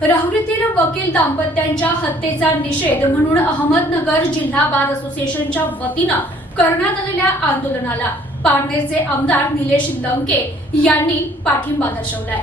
राहुरीतील वकील दाम्पत्यांच्या हत्येचा निषेध म्हणून अहमदनगर जिल्हा बार असोसिएशनच्या वतीनं करण्यात आलेल्या आंदोलनाला पारनेरचे आमदार निलेश लंके यांनी पाठिंबा दर्शवलाय.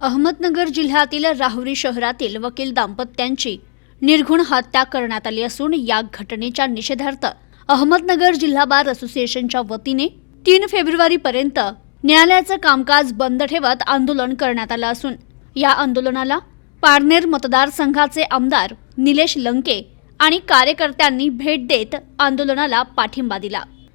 अहमदनगर जिल्ह्यातील राहुरी शहरातील वकील दाम्पत्यांची निर्घुण हत्या करण्यात आली असून या घटनेच्या निषेधार्थ अहमदनगर जिल्हा बार असोसिएशनच्या वतीने तीन फेब्रुवारीपर्यंत न्यायालयाचं कामकाज बंद ठेवत आंदोलन करण्यात आलं असून या आंदोलनाला पारनेर मतदारसंघाचे आमदार निलेश लंके आणि कार्यकर्त्यांनी भेट देत आंदोलनाला पाठिंबा दिला.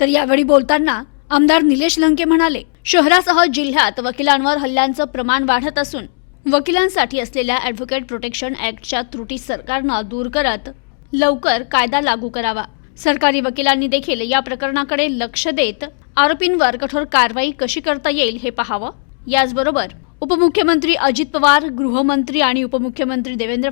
तर यावेळी बोलताना आमदार निलेश लंके म्हणाले शहरासह जिल्ह्यात वकिलांवर हल्ल्यांचं प्रमाण वाढत असून वकिलांसाठी असलेल्या ॲडव्होकेट प्रोटेक्शन ॲक्टच्या त्रुटी सरकारनं दूर करत लवकर कायदा लागू करावा. सरकारी वकिलांनी देखील या प्रकरणाकडे लक्ष देत आरोपींवर कठोर कारवाई कशी करता येईल हे पाहावं? याचबरोबर उपमुख्यमंत्री अजित पवार गृहमंत्री आणि उपमुख्यमंत्री देवेंद्र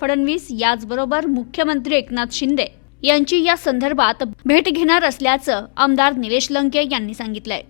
फडणवीस याचबरोबर मुख्यमंत्री एकनाथ शिंदे यांची या संदर्भात भेट घेणार असल्याचं आमदार निलेश लंके यांनी सांगितलंय.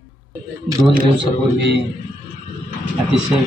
दोन दिवसापूर्वी अतिशय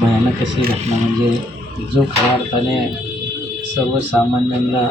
भयानक अशी घटना म्हणजे जो खऱ्या अर्थाने सर्वसामान्यांना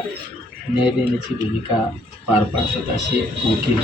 न्याय देण्याची भूमिका पार पाडतात असे वकील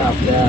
आपल्या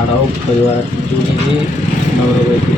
आढाव परिवारात दोन्हीही नवरवैद्य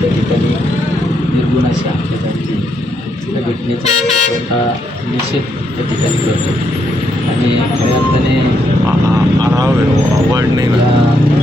त्या ठिकाणी निर्गुण अशी हत्या झाली त्या घटनेचा निषेध त्या ठिकाणी करतो आणि खऱ्या अर्थाने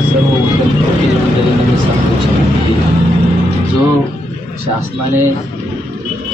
सर्व उत्तम मंडळींना मी सांगू इच्छितो की जो शासनाने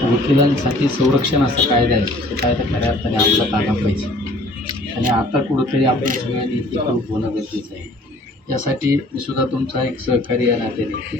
वकिलांसाठी संरक्षण असा कायदा आहे तो कायदा खऱ्या अर्थाने अंमलात आला पाहिजे आणि आता कुठंतरी आपण सगळ्यांनी एकरूप होणं गरजेचं आहे यासाठी मी सुद्धा तुमचा एक सहकार्य या नात्याने.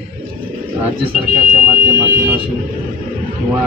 राज्य सरकारच्या माध्यमातून असो किंवा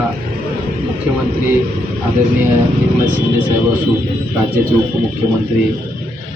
मुख्यमंत्री आदरणीय एकनाथ शिंदे साहेब असो राज्याचे उपमुख्यमंत्री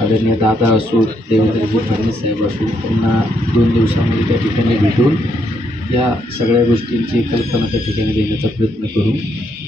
आदरणीय दादा असो देवेंद्रजी फडणवीस साहेब असो त्यांना दोन दिवसामध्ये त्या ठिकाणी भेटून या सगळ्या गोष्टींची कल्पना त्या ठिकाणी देण्याचा प्रयत्न करू.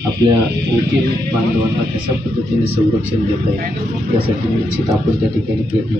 आपल्या वकील बांधवांना कशा पद्धतीने संरक्षण देता येईल यासाठी निश्चित आपण त्या ठिकाणी प्रयत्न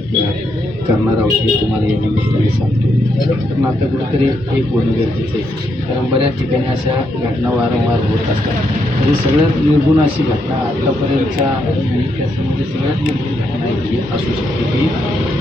करणार आहोत हे तुम्हाला या निमित्ताने सांगतो. पण आता कुठेतरी एक होणं गरजेचं आहे. कारण बऱ्याच ठिकाणी अशा घटना वारंवार होत असतात. म्हणजे सगळ्यात निर्गुण अशी घटना आतापर्यंतच्या म्हणजे इतिहासामध्ये सगळ्यात निर्गुण घटना ही असू शकते की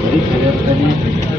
तरी खऱ्या अर्थाने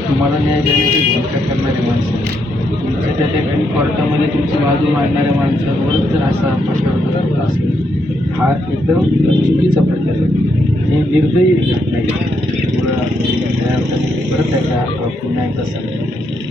तुम्हाला न्याय देण्याची भूमिका करणारे माणसं तुमच्या त्या ठिकाणी कोर्टामध्ये तुमची बाजू मांडणाऱ्या माणसांवरच जर असा प्रकार असेल हा एकदम चुकीचा प्रकार आहे. हे निर्दयी घटना आहे. पुढं खऱ्या अर्थाने परत त्याचा पुन्हा एकदा सांगतो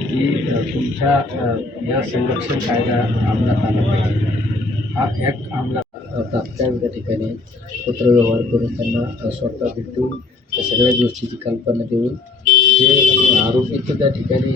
की तुमच्या या संरक्षण कायदा अंमलात आला पाहिजे हा ॲक्ट अंमलात तात्काळ त्या ठिकाणी पत्रव्यवहार करून त्यांना स्वतः भेटून त्या सगळ्या गोष्टीची कल्पना देऊन जे आरोपी तर त्या ठिकाणी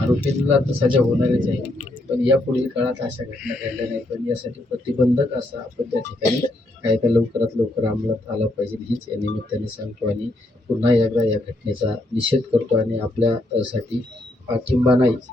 आरोपींना तर सजा होणारच आहे. पण या पुढील काळात अशा घटना घडल्या नाही पण यासाठी प्रतिबंधक असा आपण त्या ठिकाणी कायदा लवकरात लवकर अंमलात आला पाहिजे हीच या निमित्ताने सांगतो आणि पुन्हा एकदा या घटनेचा निषेध करतो आणि आपल्यासाठी पाठिंबा नाहीच.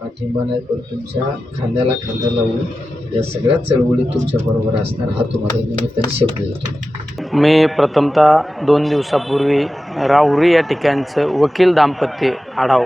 पाठिंबा नाही पण तुमच्या खांद्याला खांदा लावून या सगळ्या चळवळी तुमच्याबरोबर असणार हा तुम्हाला निमित्ताने शब्द येतो मी प्रथमतः दोन दिवसापूर्वी राहुरी या ठिकाणचं वकील दाम्पत्य आढाव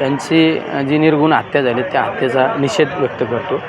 यांची जी निर्गुण हत्या झाली त्या हत्येचा निषेध व्यक्त करतो.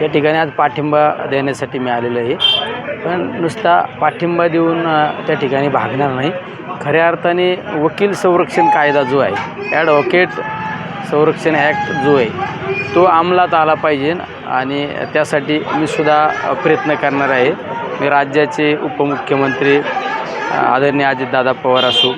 या ठिकाणी आज पाठिंबा देण्यासाठी मी आलेलो आहे. पण नुसता पाठिंबा देऊन त्या ठिकाणी भागणार नाही. खऱ्या अर्थाने वकील संरक्षण कायदा जो आहे ॲडव्होकेट संरक्षण ॲक्ट जो आहे तो अंमलात आला पाहिजे आणि त्यासाठी मी सुद्धा प्रयत्न करणार आहे. मी राज्याचे उपमुख्यमंत्री आदरणीय अजितदादा पवार असो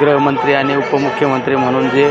गृहमंत्री आणि उपमुख्यमंत्री म्हणून जे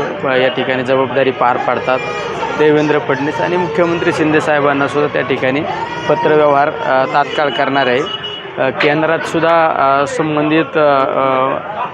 या ठिकाणी जबाबदारी पार पाडतात देवेंद्र फडणवीस आणि मुख्यमंत्री शिंदेसाहेबांनासुद्धा त्या ठिकाणी पत्रव्यवहार तात्काळ करणार आहे. केंद्रात सुद्धा संबंधित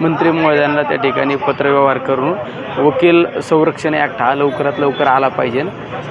मंत्री महोदयांना त्या ठिकाणी पत्रव्यवहार करून वकील संरक्षण ॲक्ट हा लवकरात लवकर आला पाहिजे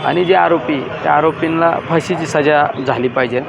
आणि जे आरोपी त्या आरोपींना फाशीची सजा झाली पाहिजे.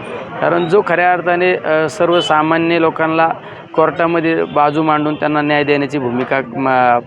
कारण जो खऱ्या अर्थाने सर्वसामान्य लोकांना कोर्टामध्ये बाजू मांडून त्यांना न्याय देण्याची भूमिका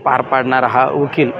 पार पाडणारा हा वकील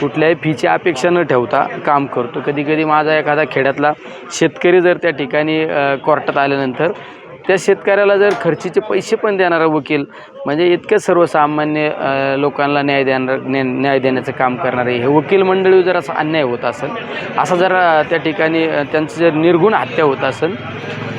कुठल्याही फीची अपेक्षा न ठेवता काम करतो. कधी कधी माझा एखादा खेड्यातला शेतकरी जर त्या ठिकाणी कोर्टात आल्यानंतर त्या शेतकऱ्याला जर खर्चीचे पैसे पण देणारा वकील म्हणजे इतक्या सर्वसामान्य लोकांना न्याय देणार न्याय न्याय देण्याचं काम करणारे हे वकील मंडळी जर असा अन्याय होत असेल असं जर त्या ठिकाणी त्यांचं जर निर्गुण हत्या होत असेल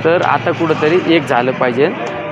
तर आता कुठंतरी एक झालं पाहिजे.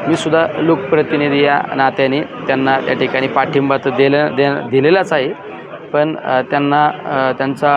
मी सुद्धा लोकप्रतिनिधी या नात्याने त्यांना त्या ठिकाणी पाठिंबा तर दिलं दे दिलेलाच आहे. पण त्यांना त्यांचा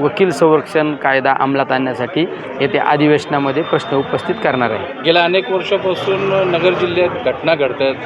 वकील संरक्षण कायदा अंमलात आणण्यासाठी येत्या अधिवेशनामध्ये प्रश्न उपस्थित करणार आहे. गेल्या अनेक वर्षापासून नगर जिल्ह्यात घटना घडत आहेत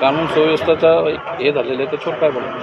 कानून सुव्यवस्थेचा हे झालेलं आहे त्याच्यावर काय बोलतो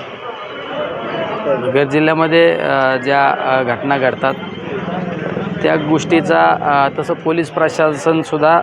नगर जिल्ह्यामध्ये ज्या घटना घडतात त्या गोष्टीचा तसं पोलीस प्रशासनसुद्धा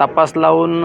तपास लावून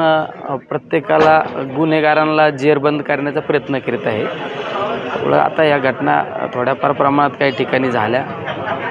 प्रत्येकाला गुन्हेगारांना जेरबंद करण्याचा प्रयत्न करीत आहे. त्यामुळं आता या घटना थोड्याफार प्रमाणात काही ठिकाणी झाल्या.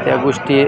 त्या गोष्टी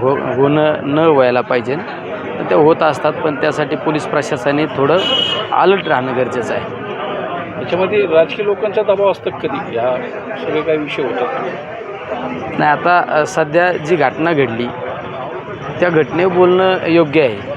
हो होणं न व्हायला पाहिजे. त्या होत असतात पण त्यासाठी पोलीस प्रशासनाने थोडं अलर्ट राहणं गरजेचं आहे. याच्यामध्ये राजकीय लोकांचा दबाव असतात कधी? या सगळे काही विषय होतात. नाही आता सध्या जी घटना घडली त्या घटनेवर बोलणं योग्य आहे.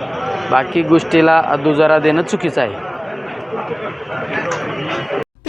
बाकी गोष्टीला दुजारा देणं चुकीचं आहे.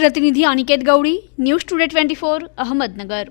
प्रतिनिधी Aniket Gaudi news today twenty four Ahmednagar.